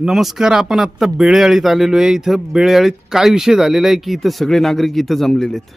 नमस्कार आपण आत्ता बेळेआळीत आलेलो आहे. इथं बेळेआळीत काय विषय झालेला आहे की इथं सगळे नागरिक इथं जमलेले आहेत?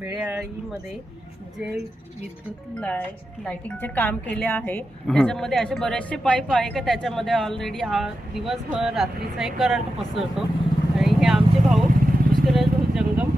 बेळेआळीमध्ये जे विद्युत लाय लाईटिंगचे काम केले आहे त्याच्यामध्ये असे बरेचसे पाईप आहे का त्याच्यामध्ये ऑलरेडी दिवसभर रात्रीचाही करंट पसरतो. आणि हे आमचे भाऊ पुष्कराज भाऊ जंगम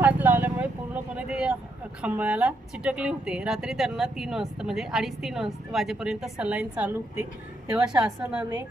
हात लावल्यामुळे पूर्णपणे ते खांबाला चिटकले होते. रात्री त्यांना तीन वाजता म्हणजे अडीच तीन वाजता वाजेपर्यंत सलाईन चालू होते. तेव्हा शासनाने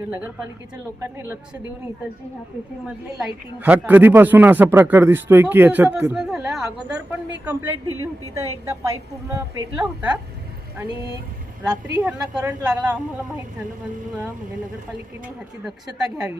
नगरपालिकेच्या लोकांनी लक्ष देऊन इथलची ह्या पेठीमधले लाईटिंग हा कधीपासून असा प्रकार दिसतोय की याच्यात झालं. अगोदर पण मी कंप्लेंट दिली होती. तर एकदा पाईप पूर्ण पेटला होता. आणि रात्री ह्यांना करंट लागला आम्हाला माहीत झालं पण अं, म्हणजे नगरपालिकेने ह्याची दक्षता घ्यावी.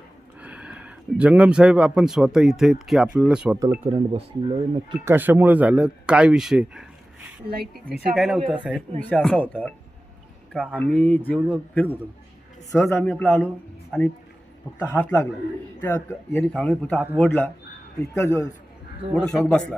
जंगम साहेब आपण स्वतः इथे आहेत की आपल्याला स्वतःला करंट बसलेलं नक्की कशामुळे झालं? काय विषय? विषय काय नव्हता साहेब? विषय असा होता का आम्ही जेवण फिरत होतो. सहज आम्ही आपला आलो आणि फक्त हात लागला. त्या याने खाणे फक्त हात ओढला. इतका जो नाही. मोठा शॉक बसला.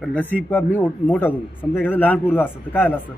कारण नसीब का मी मोठा होतो. समजा एखादं लहान पोरगं असतं तर काय आलं असतं?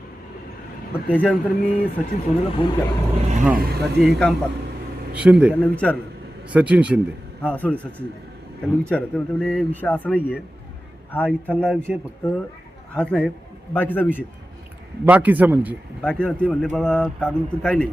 पण त्याच्यानंतर मी सचिन सोनेला फोन केला. हां. का जे हे काम पाहतं. शिंदे. त्यांना विचारलं. सचिन शिंदे. हां सॉरी सचिन त्यांना विचारलं. ते म्हणते विषय असा नाही आहे हा इथला विषय फक्त हाच नाही बाकीचा विषय. बाकीचं म्हणजे? बाकी ते म्हणले बाबा कागदपत्र काही नाही.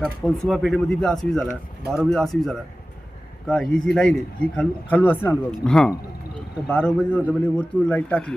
का पंचोबा पेठेमध्ये बी आसवी झाला बारावी आसवी झाला. का ही जी लाईन आहे ही खालू खालू असते ना बाबा हां. तर बारावीमध्ये होतं म्हणजे वरतून लाइट टाकली.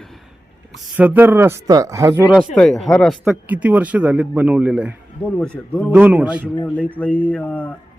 सदर रस्ता हा जो रस्ता आहे हा रस्ता किती वर्ष झालेत बनवलेला आहे? दोन वर्ष दोन दोन वर्ष. वर्ष. म्हणजे लईत लई अं, किती?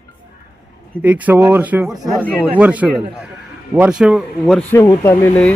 एक सव्वा वर्ष. वर्ष झालं. वर्ष वर्ष होत आलेले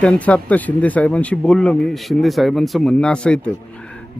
त्यांचं आत्ता शिंदे साहेबांशी बोललो मी. शिंदे साहेबांचं म्हणणं असं येतं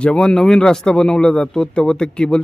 जेव्हा नवीन रस्ता बनवला जातो तेव्हा ते केबल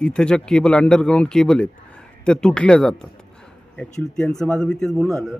इथे ज्या केबल अंडरग्राऊंड केबल आहेत त्या तुटल्या जातात. ॲक्च्युली त्यांचं माझं बी तेच बोलणं आलं.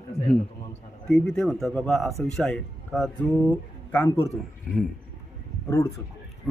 ते बी ते म्हणतात बाबा असा विषय आहे का जो काम करतो. रोडचं?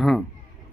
हां.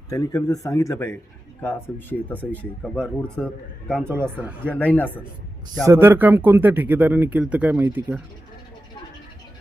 त्यांनी कमी सांगितलं पाहिजे. का असा विषय तसा विषय. का बा रोडचं काम चालू असताना ज्या लाईन असतात त्या आपण- सदर काम कोणत्या ठेकेदाराने केलं तर काय माहिती का?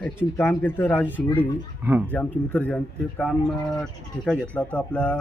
ॲक्च्युली काम केलं तर राजू शिंगोडेनी हां. जे आमचे मित्र जे आहेत ते काम अं, ठेका घेतला होता आपला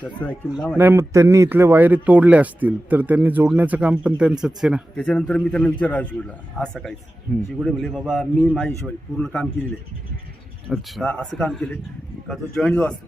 त्याचं ॲक्च्युली नाव आहे. नाही मग त्यांनी इथल्या वायरी तोडल्या असतील तर त्यांनी जोडण्याचं काम पण त्यांचंच आहे ना? त्याच्यानंतर मी त्यांना विचार राजू शिंगोडला आज सकाळीच हम्म. शिंगोडे म्हणले बाबा मी माझ्या हिशोबाने पूर्ण काम केलेलं आहे. अच्छा. का असं काम केले का जो जॉईंट जो असतो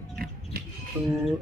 तो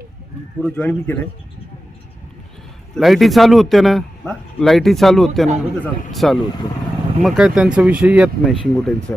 पूर्ण जॉईंट बी केलं आहे लाईटी चालू होत्या ना? हां? लाईटी चालू होत्या ना? होतं चालू चालू होतं मग काय त्यांचा विषय येत नाही शिंगोट्यांचा.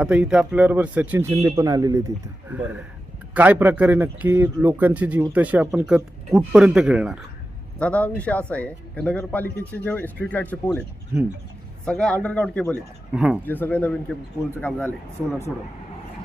आता इथं आपल्याबरोबर सचिन शिंदे पण आलेले आहेत इथं. बरोबर. काय प्रकारे नक्की लोकांचे जीव तसे आपण कत कुठपर्यंत खेळणार? दादा विषय असा आहे की नगरपालिकेचे जे स्ट्रीट लाईटचे पोल आहेत हम्म. सगळं अंडरग्राऊंड केबल आहेत. हां. जे सगळे नवीन केबल पोलचं काम झाले सोलर सोडून.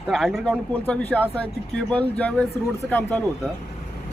तर अंडरग्राऊंड पोलचा विषय असा आहे की केबल ज्यावेळेस रोडचं काम चालू होतं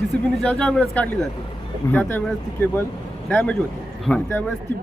जी सी बीने ज्या ज्या वेळेस काढली जाते त्या त्यावेळेस ती केबल डॅमेज होते. आणि त्यावेळेस ती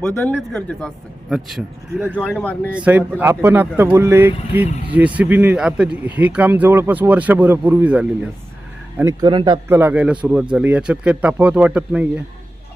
बदलणेच गरजेचं असतं. अच्छा. तिला जॉईंट मारणे साहेब आपण आत्ता बोलले की जे सी बीने आता हे काम जवळपास वर्षभरापूर्वी झालेले आहे. आणि करंट आत्ता लागायला सुरुवात झाली. याच्यात काही तफावत वाटत नाही आहे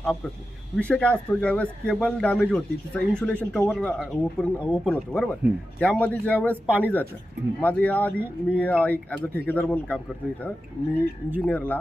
अपघात विषय काय असतो ज्यावेळेस केबल डॅमेज होती तिचं इन्सुलेशन कव्हर ओपन ओपन होतं बरोबर. त्यामध्ये ज्यावेळेस पाणी जातं. माझं याआधी मी अ, एक ॲज अ ठेकेदार म्हणून काम करतो इथं मी इंजिनियरला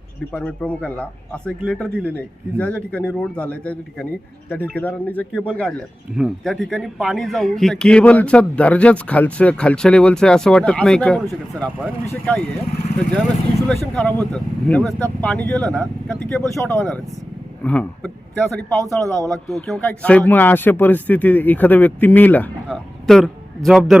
डिपार्टमेंट प्रमुखांना असं एक लेटर दिलेलं आहे की ज्या ज्या ठिकाणी रोड झालाय त्या ठिकाणी त्या ठेकेदारांनी ज्या केबल काढल्यात. त्या ठिकाणी पाणी जाऊन केबलचा दर्जाच खालचं खालच्या लेवलचं असं वाटत नाही का शकत सर आपण विषय काय आहे तर ज्यावेळेस इन्सुलेशन खराब होतं त्यावेळेस त्यात पाणी गेलं ना का ती केबल शॉर्ट होणारच हां. पण त्यासाठी पावसाळा जावा लागतो किंवा काय साहेब मग अशा परिस्थितीत एखादा व्यक्ती मेला हा. तर जबाबदार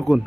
कोण?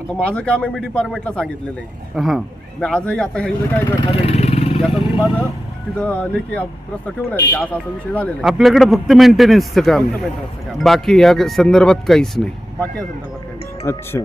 आता माझं काम आहे मी डिपार्टमेंटला सांगितलेलं आहे. हां. मी आजही आता इथं काय घटना घडली याचा मी माझं तिथं लेखी प्रस्ताव ठेवणार आहे की असा असा विषय झालेला आहे. आपल्याकडे फक्त मेंटेनन्सचं काम फक्त आहे. maintenance चं काम. बाकी या संदर्भात काहीच नाही. बाकी या संदर्भात काही विषय अच्छा.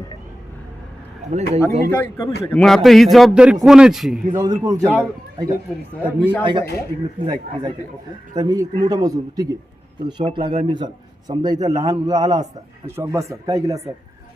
आणि मी जाई- काय करू शकत मग आता ही जबाबदारी कोणाची ही जबाबदारी कोण ज्या- उचलणार? ऐका एक मिनिट सर, तर मी विषय असा ऐका आहे- एक मिनिट please ऐक- please ऐका. तर मी एक मोठा मजूर ठीक आहे. तर शॉक लागला मी चाल. समजा इथं लहान मुलगा आला असता आणि शॉक बसला काय केलं असतं?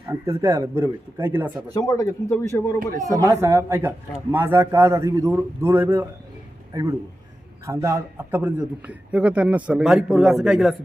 आणि त्याचं काय आलं बरोबर आहे. काय केलं असतं? आपण? शंभर टक्के तुमचा विषय बरोबर आहे तर मला सांगा ऐका. माझा काल रात्री मी दोन दोन ॲडमिट होतो खांदा आत्तापर्यंत दुखतो हे का त्यांना सलाईन बारीक पोरगा असं काय केलं असतं?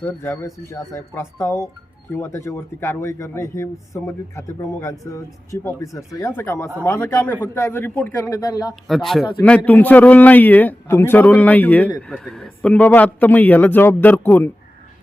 सर ज्यावेळेस विषय असा आहे प्रस्ताव किंवा त्याच्यावरती कारवाई करणे हे. संबंधित खातेप्रमुखांचं चीफ ऑफिसरचं यांचं काम असतं. माझं काम आहे फक्त ॲज अ रिपोर्ट करणे त्यांना. अच्छा. नाही तुमचा रोल नाहीये. तुमचा रोल नाहीये. पण बाबा आता मग याला जबाबदार कोण?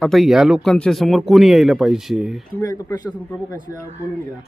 आता या लोकांच्या समोर कोणी यायला पाहिजे? तुम्ही एकदा प्रशासन प्रमुखांशी बोलून घ्या.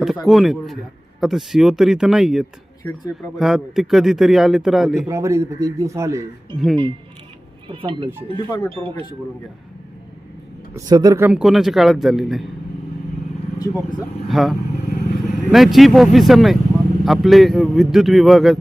आता कोण आहेत? आता सीओ तर इथं नाही आहेत. हा ते कधीतरी आले तर आले. एक दिवस आले. डिपार्टमेंट प्रमुखांशी बोलून घ्या. सदर काम कोणाच्या काळात झालेलं आहे? चीफ ऑफिसर हा. नाही चीफ ऑफिसर नाही. आपले विद्युत विभागात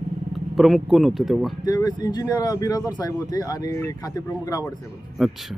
प्रमुख कोण होते तेव्हा? त्यावेळेस इंजिनियर बिराजदार साहेब होते आणि खाते प्रमुख रावड साहेब होते. अच्छा.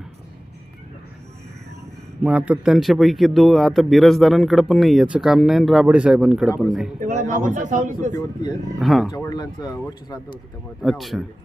मग आता त्यांच्यापैकी दो आता बिराजदारांकडे पण नाही याचं काम नाही आणि राबडे साहेबांकडे पण नाही. सुट्टीवरती आहे हां. त्यांच्या वडिलांचं वर्ष श्राद्ध होतं त्यामुळे ते अच्छा. गावाला गेले.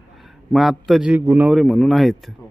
मग आत्ता जे गुणावरे म्हणून आहेत हो.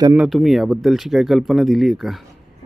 त्यांना तुम्ही याबद्दलची काही कल्पना दिली आहे का?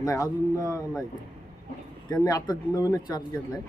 नाही अजून अं, नाही. त्यांनी आता नवीनच चार्ज घेतलाय.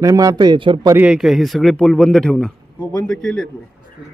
नाही मग आता याच्यावर पर्याय काय? हे सगळे पोल बंद ठेवणं. हो बंद केलेत मी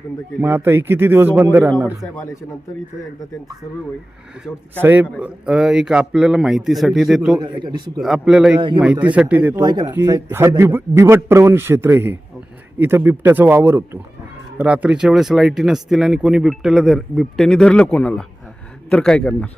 बंद केले मग आता हे किती दिवस बंद राहणार? साहेब आल्याच्यानंतर इथं एकदा त्यांची सर्वे होईल. त्याच्यावरती काय साहेब करायचं? अ, एक आपल्याला माहितीसाठी देतो. आपल्याला एक होतं, माहितीसाठी देतो की हा बिब बिबट प्रवण क्षेत्र आहे हे. इथं बिबट्याचा वावर होतो. रात्रीच्या वेळेस लाईटी नसतील आणि कोणी बिबट्याला धर बिबट्याने धरलं कोणाला तर काय करणार?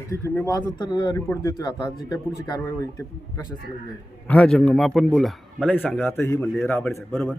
ठीक आहे मी माझं तर रिपोर्ट देतोय आता. जी काही पुढची कारवाई होईल ते प्रशासनाला घेईल हा जंगम आपण बोला. मला एक सांगा आता ही म्हणले राबडे साहेब बरोबर?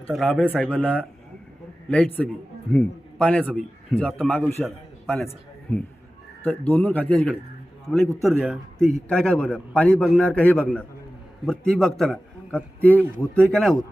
आता राबडे साहेबाला लाईटचं बी हम्म, पाण्याचं बी जो आता मागं विषय आला पाण्याचा. हम्म. तर दोन दोन खाते यांच्याकडे मला एक उत्तर द्या ते ही- काय काय बघणार पाणी बघणार का हे बघणार? बरं ते बघताना का ते होतंय का नाही होत?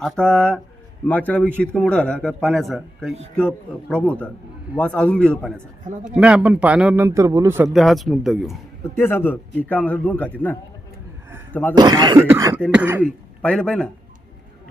आता मागच्या विषय इतकं मोठा झाला का पाण्याचा काही इतकं प्रॉब्लेम होता. वास अजून बी येतो पाण्याचा. नाही आपण पाण्यावर नंतर बोलू सध्या हाच मुद्दा घेऊ. तर ते सांगतो की काम असं दोन खातीत ना. तर माझं असं आहे त्यांनी कधी पाहिलं पाहिजे ना.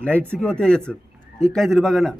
लाईटचं किंवा ते याचं एक काहीतरी बघा ना.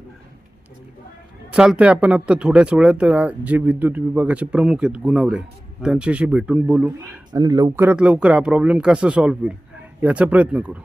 चालतंय आपण आत्ता थोड्याच वेळात अ, जे विद्युत विभागाचे प्रमुख आहेत गुणावरे त्यांच्याशी भेटून बोलू. आणि लवकरात लवकर हा प्रॉब्लेम कसा सॉल्व्ह होईल याचा प्रयत्न करू.